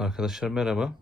Arkadaşlar merhaba.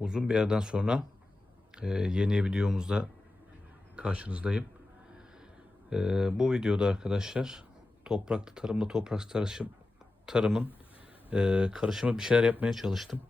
Uzun bir yerden sonra e, yeni videomuzda karşınızdayım. E, bu videoda arkadaşlar topraklı tarımla topraksız tarışım, tarımın e, karışımı bir şeyler yapmaya çalıştım.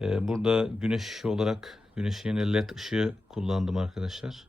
E, burada güneş ışığı olarak güneş yerine led ışığı kullandım arkadaşlar.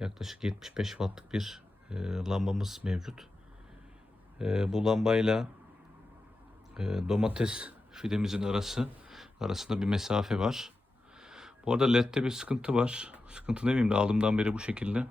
Yaklaşık 75 wattlık bir e, lambamız mevcut. E, bu lambayla e, domates fidemizin arası arasında bir mesafe var. Bu arada ledde bir sıkıntı var. Sıkıntı demeyeyim de aldığımdan beri bu şekilde.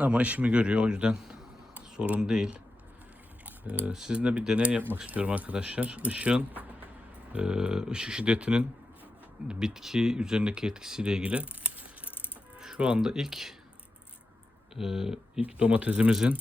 Ama işimi görüyor o yüzden sorun değil. Ee, sizinle bir deney yapmak istiyorum arkadaşlar. Işığın e, ışık şiddetinin bitki üzerindeki etkisiyle ilgili. Şu anda ilk e, ilk domatesimizin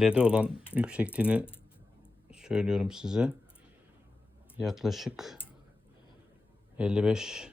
LED'e olan yüksekliğini söylüyorum size. Yaklaşık 55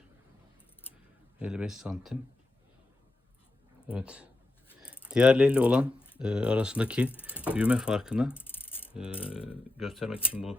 55 santim. Evet. Diğerleriyle olan e, arasındaki büyüme farkını e, göstermek için bu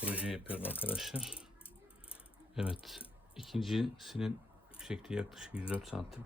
projeyi yapıyorum arkadaşlar. Evet. İkincisinin yüksekliği yaklaşık 104 santim.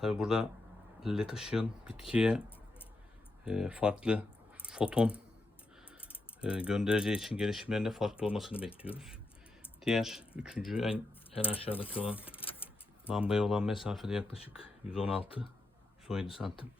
Tabi burada led ışığın bitkiye farklı foton e, göndereceği için gelişimlerinde farklı olmasını bekliyoruz. Diğer üçüncü en, en aşağıdaki olan lambaya olan mesafede yaklaşık 116 117 santim.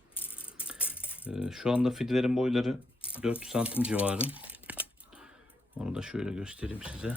E, şu anda fidelerin boyları 400 santim civarı. Onu da şöyle göstereyim size.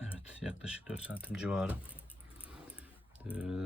Evet yaklaşık 4 santim civarı.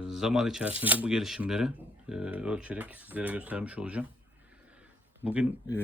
Zaman içerisinde bu gelişimleri e, ölçerek sizlere göstermiş olacağım. Bugün e,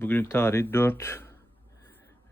bugünün tarihi 4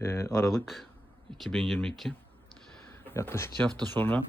e, Aralık 2022. Yaklaşık 2 hafta sonra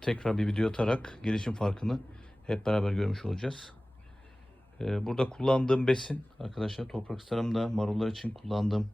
tekrar bir video atarak gelişim farkını hep beraber görmüş olacağız. Burada kullandığım besin arkadaşlar toprak tarımda marullar için kullandığım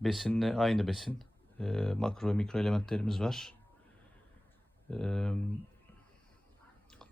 besinle aynı besin. Makro ve mikro elementlerimiz var.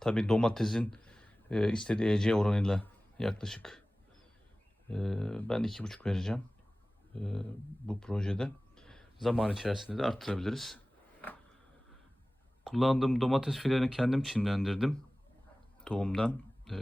Tabii domatesin e, istediği EC oranıyla yaklaşık e, ben iki buçuk vereceğim e, bu projede. Zaman içerisinde de arttırabiliriz. Kullandığım domates filelerini kendim çimlendirdim. Tohumdan. E,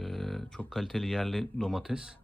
çok kaliteli yerli domates.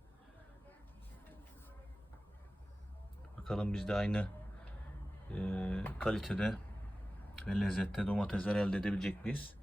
Bakalım biz de aynı e, kalitede ve lezzette domatesler elde edebilecek miyiz?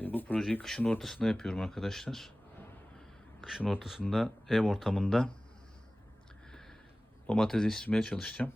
E, bu projeyi kışın ortasında yapıyorum arkadaşlar. Kışın ortasında ev ortamında domates yetiştirmeye çalışacağım.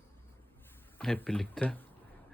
Hep birlikte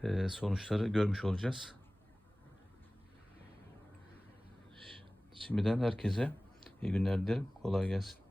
e, sonuçları görmüş olacağız. Şimdiden herkese iyi günler dilerim. Kolay gelsin.